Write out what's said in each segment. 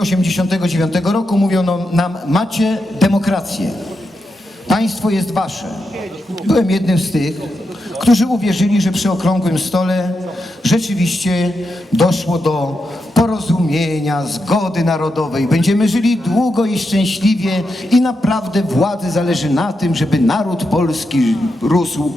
1989 roku mówiono nam, macie demokrację. Państwo jest wasze. Byłem jednym z tych, którzy uwierzyli, że przy okrągłym stole rzeczywiście doszło do porozumienia, zgody narodowej. Będziemy żyli długo i szczęśliwie i naprawdę władzy zależy na tym, żeby naród polski rósł,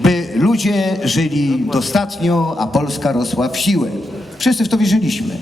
by ludzie żyli dostatnio, a Polska rosła w siłę. Wszyscy w to wierzyliśmy.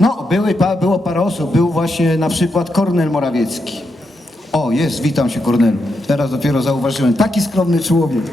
No, były, było parę osób, był właśnie na przykład Kornel Morawiecki. O, jest, witam się Kornelu. Teraz dopiero zauważyłem. Taki skromny człowiek.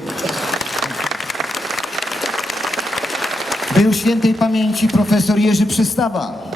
Był świętej pamięci profesor Jerzy Przystawa,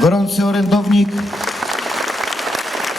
gorący orędownik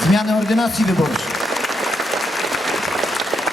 zmiany ordynacji wyborczej.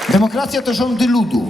Demokracja to rządy ludu,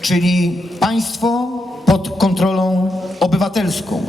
czyli państwo pod kontrolą obywatelską.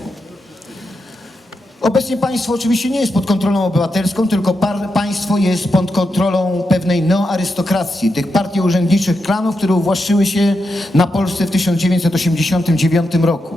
Obecnie państwo oczywiście nie jest pod kontrolą obywatelską, tylko państwo jest pod kontrolą pewnej neoarystokracji, tych partii urzędniczych klanów, które uwłaszczyły się na Polsce w 1989 roku.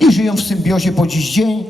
I żyją w symbiozie po dziś dzień.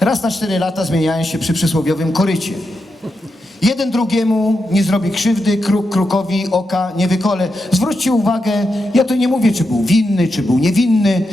Raz na cztery lata zmieniają się przy przysłowiowym korycie. Jeden drugiemu nie zrobi krzywdy, kruk krukowi oka nie wykole. Zwróćcie uwagę, ja to nie mówię, czy był winny, czy był niewinny,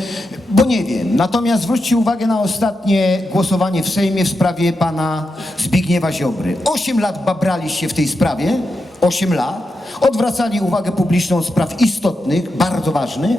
bo nie wiem. Natomiast zwróćcie uwagę na ostatnie głosowanie w Sejmie w sprawie pana Zbigniewa Ziobry. Osiem lat babraliście w tej sprawie, osiem lat. Odwracali uwagę publiczną od spraw istotnych, bardzo ważnych,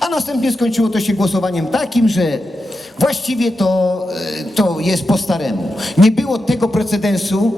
a następnie skończyło to się głosowaniem takim, że właściwie to, e, to jest po staremu. Nie było tego precedensu,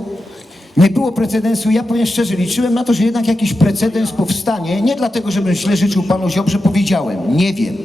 nie było precedensu, ja powiem szczerze, liczyłem na to, że jednak jakiś precedens powstanie, nie dlatego, żebym źle życzył panu Ziobrze, powiedziałem, nie wiem,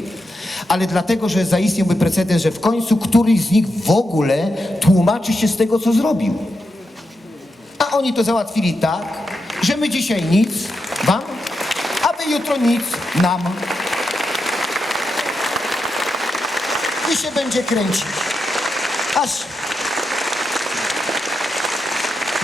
ale dlatego, że zaistniałby precedens, że w końcu któryś z nich w ogóle tłumaczy się z tego, co zrobił. A oni to załatwili tak, że my dzisiaj nic wam, a wy jutro nic nam. I się będzie kręcić. Aż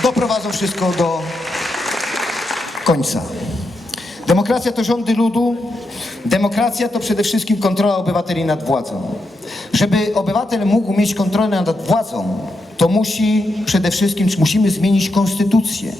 doprowadzą wszystko do końca. Demokracja to rządy ludu. Demokracja to przede wszystkim kontrola obywateli nad władzą. Żeby obywatel mógł mieć kontrolę nad władzą, to musi przede wszystkim musimy zmienić konstytucję.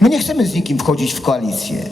My nie chcemy z nikim wchodzić w koalicję.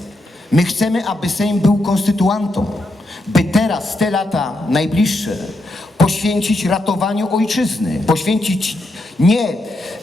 My chcemy, aby Sejm był konstytuantą, by teraz te lata najbliższe poświęcić ratowaniu ojczyzny, poświęcić nie,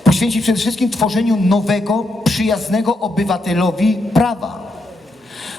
poświęcić przede wszystkim tworzeniu nowego, przyjaznego obywatelowi prawa.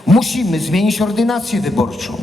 Musimy zmienić ordynację wyborczą.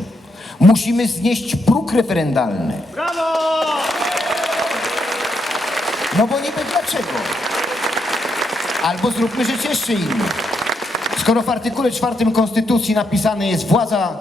Musimy znieść próg referendalny. No bo niby dlaczego? Albo zróbmy rzecz jeszcze inną. Skoro w artykule czwartym Konstytucji napisane jest władza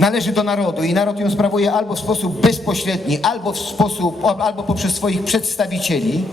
należy do narodu i naród ją sprawuje albo w sposób bezpośredni, albo w sposób, albo poprzez swoich przedstawicieli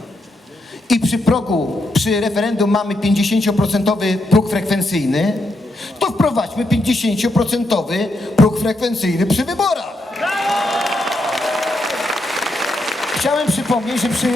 i przy progu, przy referendum mamy 50% próg frekwencyjny, to wprowadźmy 50% próg frekwencyjny przy wyborach. Chciałem przypomnieć, że przy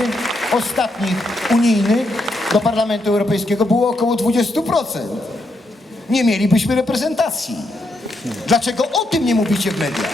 ostatnich unijnych do Parlamentu Europejskiego było około 20%. Nie mielibyśmy reprezentacji. Dlaczego o tym nie mówicie w mediach?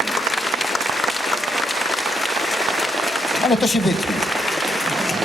Ale to się wytnie.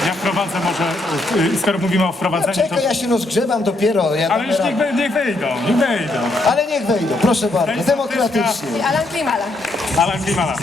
Ja wprowadzę może, y, skoro mówimy o No wprowadzeniu, to... czekaj, ja się rozgrzewam dopiero. Ja Ale już dopiero- niech, niech wyjdą, niech wyjdą. Ale niech wejdą, proszę bardzo, demokratycznie. Alan Klimala. Alan Klimala.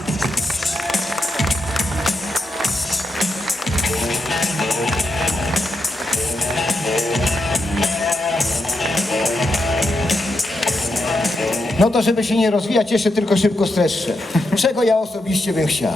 No to żeby się nie rozwijać, jeszcze tylko szybko streszczę. Czego ja osobiście bym chciał?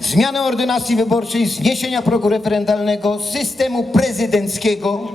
Zmianę ordynacji wyborczej, zniesienia progu referendalnego, systemu prezydenckiego,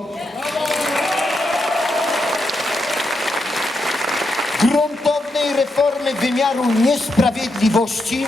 gruntownej reformy wymiaru niesprawiedliwości,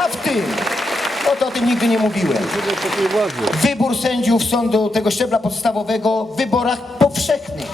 a w tym, o to o tym nigdy nie mówiłem, wybór sędziów sądu tego szczebla podstawowego w wyborach powszechnych.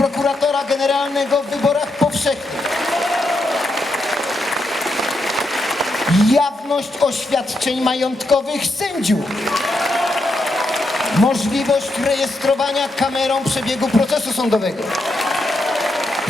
Prokuratora generalnego w wyborach powszechnych. Jawność oświadczeń majątkowych sędziów. Możliwość rejestrowania kamerą przebiegu procesu sądowego.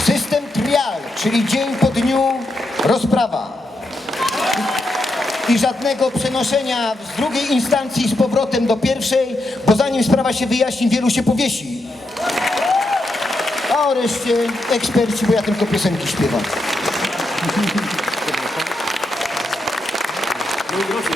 System trial, czyli dzień po dniu rozprawa. i żadnego przenoszenia z drugiej instancji z powrotem do pierwszej, bo zanim sprawa się wyjaśni, wielu się powiesi. A o reszcie eksperci, bo ja tylko piosenki śpiewam. Moi drodzy,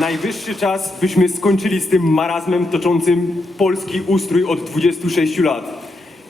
najwyższy czas, byśmy skończyli z tym marazmem toczącym polski ustrój od 26 lat.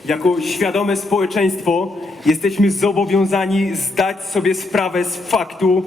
Jako świadome społeczeństwo jesteśmy zobowiązani zdać sobie sprawę z faktu,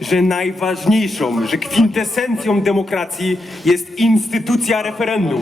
że najważniejszą, że kwintesencją demokracji jest instytucja referendum.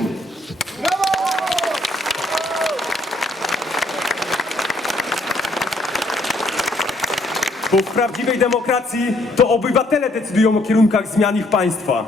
Bo w prawdziwej demokracji to obywatele decydują o kierunkach zmian ich państwa.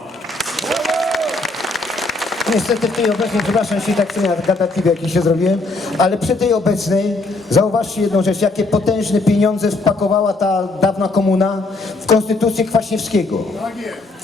Niestety w tej obecnej, przepraszam się tak gadatliwy jakiś się zrobiłem, ale przy tej obecnej zauważcie jedną rzecz, jakie potężne pieniądze wpakowała ta dawna komuna w konstytucję Kwaśniewskiego.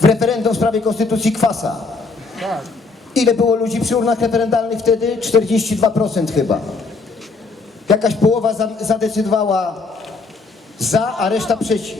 W referendum w sprawie konstytucji Kwasa. Ile było ludzi przy urnach referendalnych wtedy? 42% chyba. Jakaś połowa za, zadecydowała za, a reszta przeciw.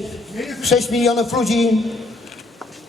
6 milionów ludzi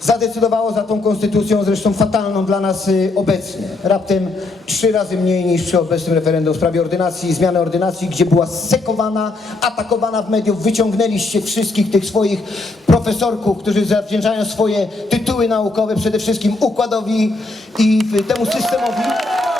zadecydowało za tą konstytucją, zresztą fatalną dla nas y, obecnie. Raptem trzy razy mniej niż przy obecnym referendum w sprawie ordynacji zmiany ordynacji, gdzie była sekowana, atakowana w mediów. Wyciągnęliście wszystkich tych swoich profesorków, którzy zawdzięczają swoje tytuły naukowe przede wszystkim układowi i temu systemowi.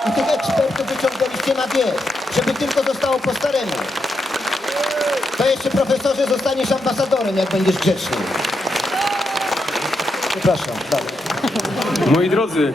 I tych ekspertów wyciągnęliście na wierzch, żeby tylko zostało po staremu. To jeszcze profesorze zostaniesz ambasadorem, jak będziesz grzeczny. Przepraszam, dalej. Moi drodzy,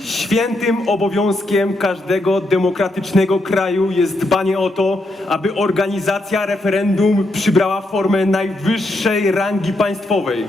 świętym obowiązkiem każdego demokratycznego kraju jest dbanie o to, aby organizacja referendum przybrała formę najwyższej rangi państwowej.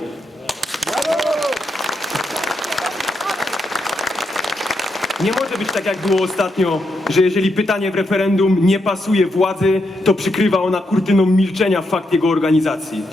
Nie może być tak, jak było ostatnio, że jeżeli pytanie w referendum nie pasuje władzy, to przykrywa ona kurtyną milczenia fakt jego organizacji.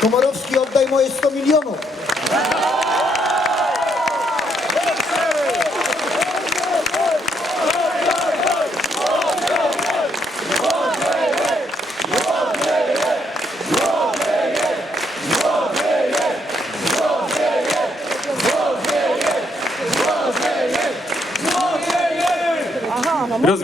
Komorowski, oddaj moje 100 milionów.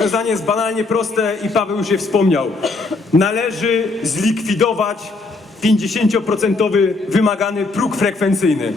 Rozwiązanie jest banalnie proste i Paweł już je wspomniał. Należy zlikwidować 50% wymagany próg frekwencyjny.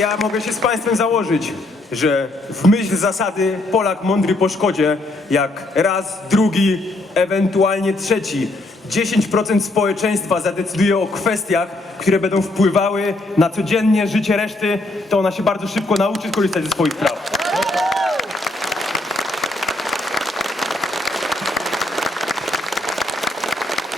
Ja mogę się z Państwem założyć, że w myśl zasady Polak mądry po szkodzie, jak raz, drugi, ewentualnie trzeci, 10% społeczeństwa zadecyduje o kwestiach, które będą wpływały na codziennie życie reszty, to ona się bardzo szybko nauczy korzystać ze swoich praw.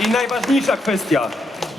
I najważniejsza kwestia.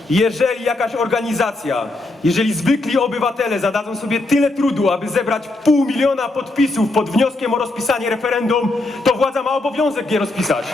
Jeżeli jakaś organizacja, jeżeli zwykli obywatele zadadzą sobie tyle trudu, aby zebrać pół miliona podpisów pod wnioskiem o rozpisanie referendum, to władza ma obowiązek je rozpisać.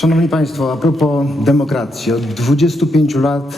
Szanowni Państwo, a propos demokracji, od 25 lat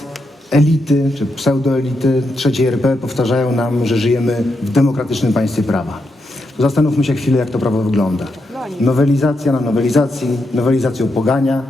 elity czy pseudoelity III RP powtarzają nam, że żyjemy w demokratycznym państwie prawa. To zastanówmy się chwilę, jak to prawo wygląda. Nowelizacja na nowelizacji, nowelizacją pogania,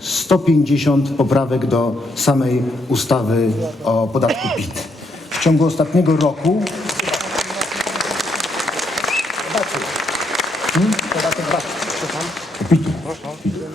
150 poprawek do samej ustawy o podatku PIT. W ciągu ostatniego roku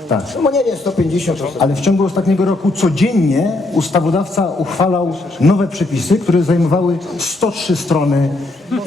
tak, No nie wiem, 150 ale w ciągu ostatniego roku codziennie ustawodawca uchwalał nowe przepisy, które zajmowały 103 strony e,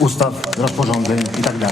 ustaw, rozporządzeń itd.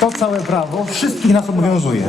To całe prawo wszystkich nas obowiązuje.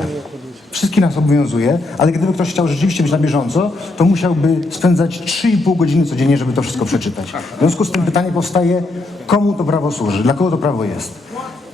Wszystkich nas obowiązuje, ale gdyby ktoś chciał rzeczywiście być na bieżąco, to musiałby spędzać 3,5 godziny codziennie, żeby to wszystko przeczytać. W związku z tym pytanie powstaje, komu to prawo służy, dla kogo to prawo jest.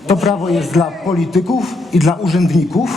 To prawo jest dla polityków i dla urzędników,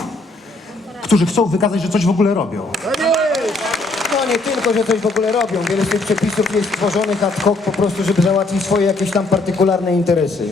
którzy chcą wykazać, że coś w ogóle robią. No nie tylko, że coś w ogóle robią. Wiele z tych przepisów jest tworzonych ad hoc po prostu, żeby załatwić swoje jakieś tam partykularne interesy.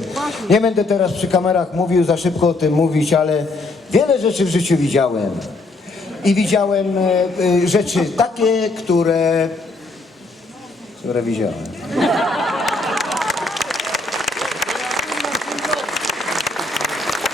Nie będę teraz przy kamerach mówił, za szybko o tym mówić, ale wiele rzeczy w życiu widziałem. i widziałem e, e, rzeczy takie, które... które widziałem.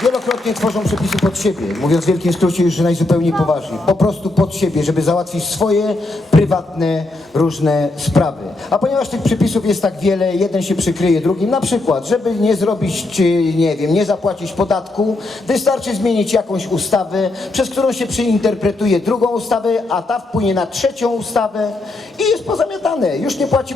Wielokrotnie tworzą przepisy pod siebie, mówiąc w wielkim skrócie już najzupełniej poważniej. Po prostu pod siebie, żeby załatwić swoje prywatne, różne sprawy. A ponieważ tych przepisów jest tak wiele, jeden się przykryje drugim. Na przykład, żeby nie zrobić, czy nie wiem, nie zapłacić podatku, wystarczy zmienić jakąś ustawę, przez którą się przeinterpretuje drugą ustawę, a ta wpłynie na trzecią ustawę i jest pozamiatane. Już nie płaci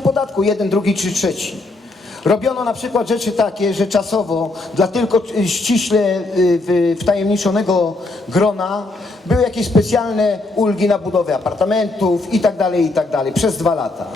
podatku jeden, drugi czy trzeci. Robiono na przykład rzeczy takie, że czasowo dla tylko ściśle y, wtajemniczonego grona były jakieś specjalne ulgi na budowę apartamentów i tak dalej, i tak dalej, przez dwa lata.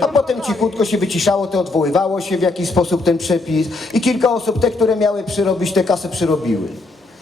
A potem cichutko się wyciszało, to odwoływało się w jakiś sposób ten przepis i kilka osób, te, które miały przyrobić, te kasy przyrobiły.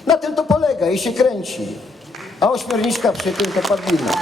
Na tym to polega i się kręci. A ośmiorniczka przy tym to padlina.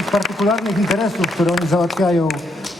Tych partykularnych interesów, które oni załatwiają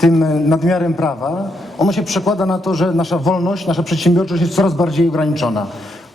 tym e, nadmiarem prawa, ono się przekłada na to, że nasza wolność, nasza przedsiębiorczość jest coraz bardziej ograniczona.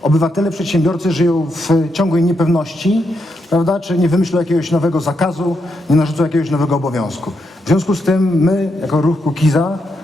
Obywatele, przedsiębiorcy żyją w ciągłej niepewności, prawda? Czy nie wymyślą jakiegoś nowego zakazu, nie narzucą jakiegoś nowego obowiązku. W związku z tym my, jako ruch Kukiza, e,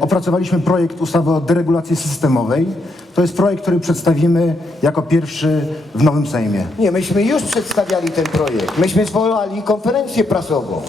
opracowaliśmy projekt ustawy o deregulacji systemowej. To jest projekt, który przedstawimy jako pierwszy w nowym Sejmie. Nie, myśmy już przedstawiali ten projekt. Myśmy zwołali konferencję prasową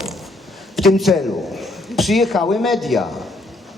w tym celu. Przyjechały media,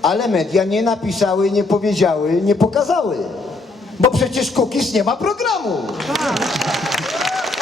ale media nie napisały, nie powiedziały, nie pokazały. Bo przecież Kukis nie ma programu.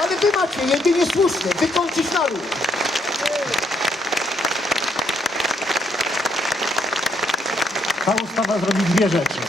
Ale wy macie jedynie słuszne, wykończyć naród. Ta ustawa zrobi dwie rzeczy.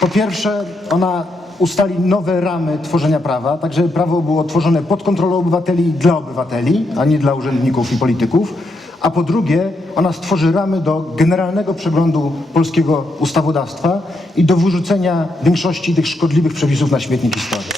Po pierwsze, ona ustali nowe ramy tworzenia prawa, tak żeby prawo było tworzone pod kontrolą obywateli dla obywateli, a nie dla urzędników i polityków. A po drugie, ona stworzy ramy do generalnego przeglądu polskiego ustawodawstwa i do wyrzucenia większości tych szkodliwych przepisów na śmietnik historii.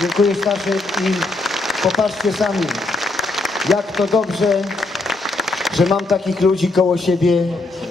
Dziękuję Staszek i popatrzcie sami, jak to dobrze, że mam takich ludzi koło siebie,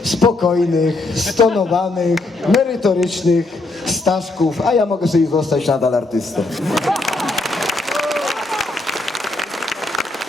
spokojnych, stonowanych, merytorycznych, Staszków, a ja mogę sobie zostać nadal artystą.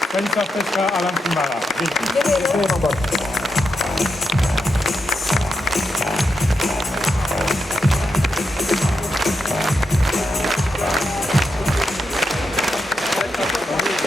Stanisław Teska, Alan Kimala. Dzięki. Dziękuję wam bardzo.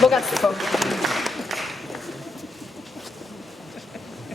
Bogactwo.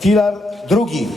Filar drugi.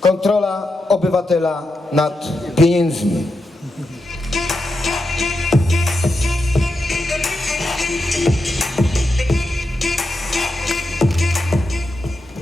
Kontrola obywatela nad pieniędzmi.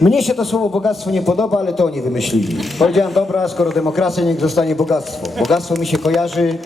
Mnie się to słowo bogactwo nie podoba, ale to oni wymyślili. Powiedziałem, dobra, skoro demokracja, niech zostanie bogactwo. Bogactwo mi się kojarzy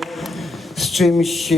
z czymś, e,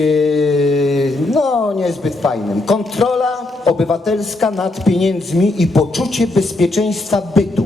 no, niezbyt fajnym. Kontrola obywatelska nad pieniędzmi i poczucie bezpieczeństwa bytu.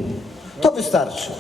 To wystarczy.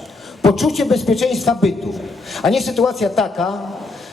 Poczucie bezpieczeństwa bytu. A nie sytuacja taka,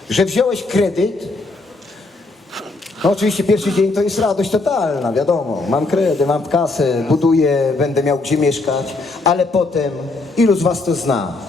że wziąłeś kredyt, no oczywiście pierwszy dzień to jest radość totalna, wiadomo. Mam kredyt, mam kasę, buduję, będę miał gdzie mieszkać, ale potem, ilu z was to zna?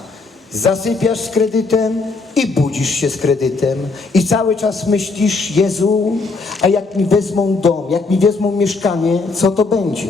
Zasypiasz z kredytem i budzisz się z kredytem i cały czas myślisz, Jezu, a jak mi wezmą dom, jak mi wezmą mieszkanie, co to będzie?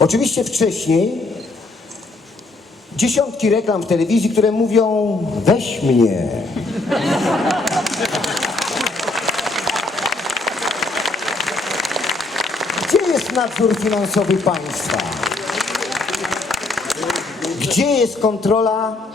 Oczywiście wcześniej dziesiątki reklam w telewizji, które mówią, weź mnie, Gdzie jest nadzór finansowy państwa? Gdzie jest kontrola,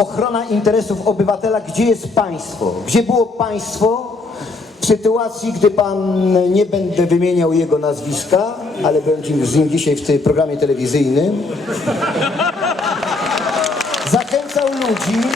ochrona interesów obywatela? Gdzie jest państwo? Gdzie było państwo w sytuacji, gdy pan, nie będę wymieniał jego nazwiska, ale byłem z nim dzisiaj w tym programie telewizyjnym, zachęcał ludzi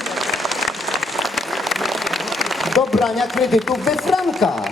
do brania kredytów we frankach.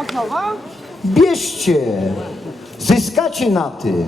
Od nowa? Bierzcie, zyskacie na tym.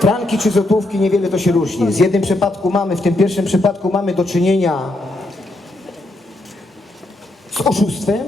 Franki czy złotówki, niewiele to się różni. Z jednym przypadku mamy, w tym pierwszym przypadku mamy do czynienia z oszustwem,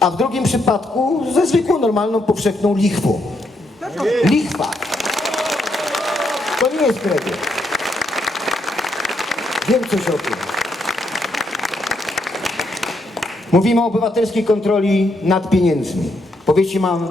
a w drugim przypadku ze zwykłą, normalną, powszechną lichwą. Lichwa. nie jest kredyt. Wiem coś o tym. Mówimy o obywatelskiej kontroli nad pieniędzmi. Powiecie mam,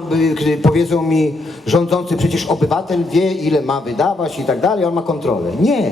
powiedzą mi rządzący, przecież obywatel wie, ile ma wydawać i tak dalej, on ma kontrolę. Nie.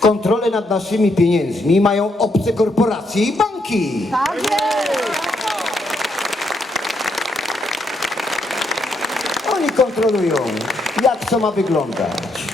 Kontrolę nad naszymi pieniędzmi mają obce korporacje i banki. Tak! Oni kontrolują, jak co ma wyglądać.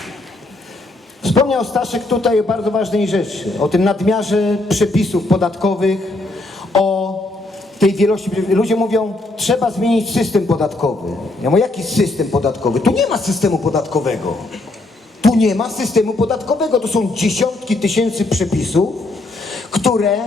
Wspomniał Staszek tutaj o bardzo ważnej rzeczy, o tym nadmiarze przepisów podatkowych, o tej wielości. Ludzie mówią, trzeba zmienić system podatkowy. Ja mówię, jaki system podatkowy? Tu nie ma systemu podatkowego. Tu nie ma systemu podatkowego. To są dziesiątki tysięcy przepisów, które,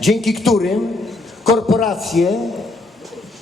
dzięki którym korporacje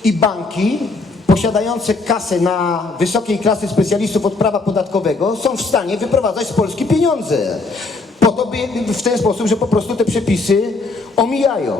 i banki posiadające kasę na wysokiej klasy specjalistów od prawa podatkowego są w stanie wyprowadzać z Polski pieniądze. Po to by, w ten sposób, że po prostu te przepisy omijają.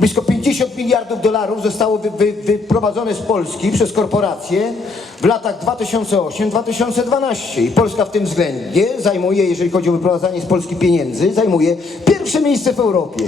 Blisko 50 miliardów dolarów zostało wy, wy, wyprowadzone z Polski przez korporacje w latach 2008-2012 i Polska w tym względzie zajmuje, jeżeli chodzi o wyprowadzanie z Polski pieniędzy, zajmuje pierwsze miejsce w Europie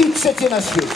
i trzecie na świecie.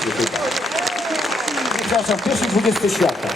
Przepraszam, pierwszy 20 świata.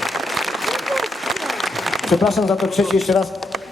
Przepraszam za to trzecie jeszcze raz.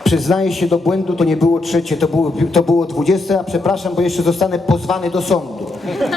Przyznaję się do błędu, to nie było trzecie, to było, to było 20, a przepraszam, bo jeszcze zostanę pozwany do sądu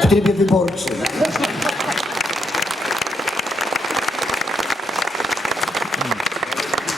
w trybie wyborczym.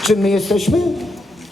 Czym my jesteśmy?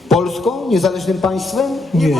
Polską? Niezależnym państwem? Nie.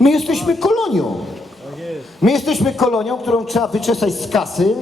My jesteśmy kolonią. My jesteśmy kolonią, którą trzeba wyczesać z kasy,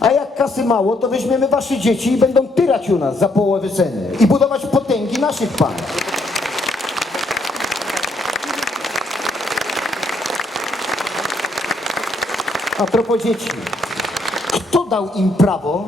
a jak kasy mało, to weźmiemy wasze dzieci i będą tyrać u nas za połowę ceny i budować potęgi naszych państw. A propos dzieci. Kto dał im prawo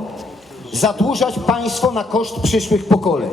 zadłużać państwo na koszt przyszłych pokoleń?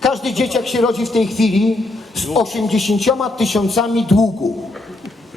Każdy dzieciak się rodzi w tej chwili z 80 tysiącami długu.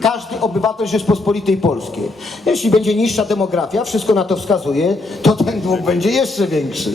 Każdy obywatel Rzeczpospolitej Polskiej. Jeśli będzie niższa demografia, wszystko na to wskazuje, to ten dług będzie jeszcze większy.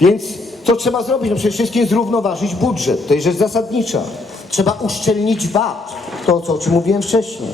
Więc co trzeba zrobić? No przede wszystkim zrównoważyć budżet. To jest rzecz zasadnicza. Trzeba uszczelnić VAT. To, co, o czym mówiłem wcześniej.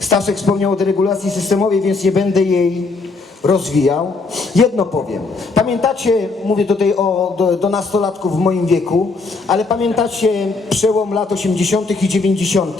Staszek wspomniał o deregulacji systemowej, więc nie będę jej rozwijał. Jedno powiem. Pamiętacie, mówię tutaj o, do, do nastolatków w moim wieku, ale pamiętacie przełom lat 80. i 90.,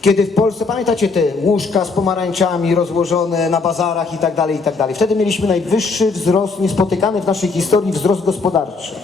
kiedy w Polsce, pamiętacie te łóżka z pomarańczami rozłożone na bazarach i tak dalej, i tak dalej. Wtedy mieliśmy najwyższy wzrost, niespotykany w naszej historii wzrost gospodarczy.